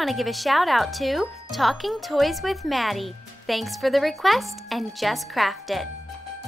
want to give a shout out to Talking Toys with Maddie. Thanks for the request and just craft it.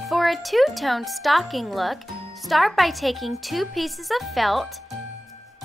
For a two-toned stocking look, start by taking two pieces of felt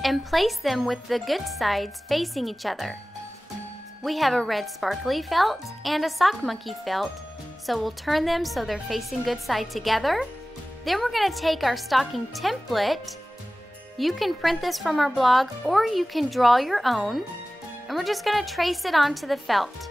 and place them with the good sides facing each other. We have a red sparkly felt and a sock monkey felt, so we'll turn them so they're facing good side together. Then we're gonna take our stocking template. You can print this from our blog or you can draw your own. And we're just gonna trace it onto the felt.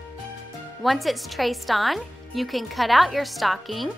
Once it's traced on, you can cut out your stocking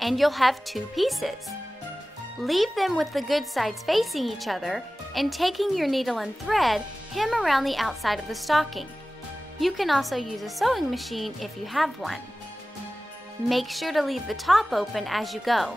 and you'll have two pieces. Leave them with the good sides facing each other and taking your needle and thread, hem around the outside of the stocking. You can also use a sewing machine if you have one. Make sure to leave the top open as you go.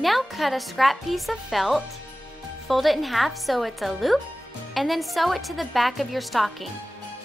Now cut a scrap piece of felt, fold it in half so it's a loop, and then sew it to the back of your stocking.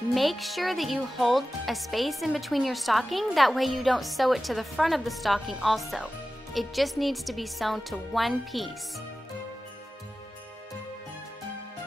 Make sure that you hold a space in between your stocking, that way you don't sew it to the front of the stocking also. It just needs to be sewn to one piece.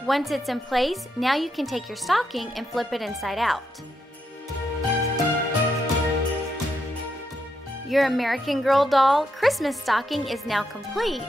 Once it's in place, now you can take your stocking and flip it inside out. Your American Girl doll Christmas stocking is now complete.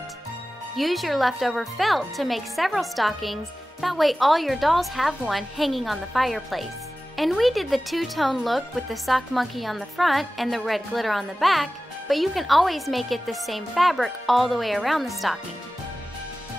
Use your leftover felt to make several stockings, that way all your dolls have one hanging on the fireplace. And we did the two-tone look with the sock monkey on the front and the red glitter on the back, but you can always make it the same fabric all the way around the stocking.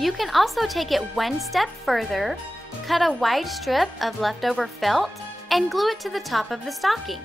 You can also take it one step further, cut a wide strip of leftover felt, and glue it to the top of the stocking.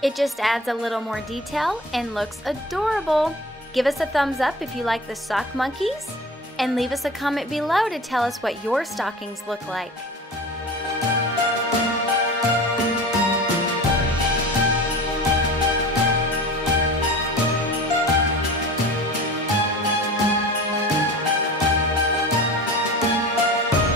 It just adds a little more detail and looks adorable. Give us a thumbs up if you like the sock monkeys, and leave us a comment below to tell us what your stockings look like.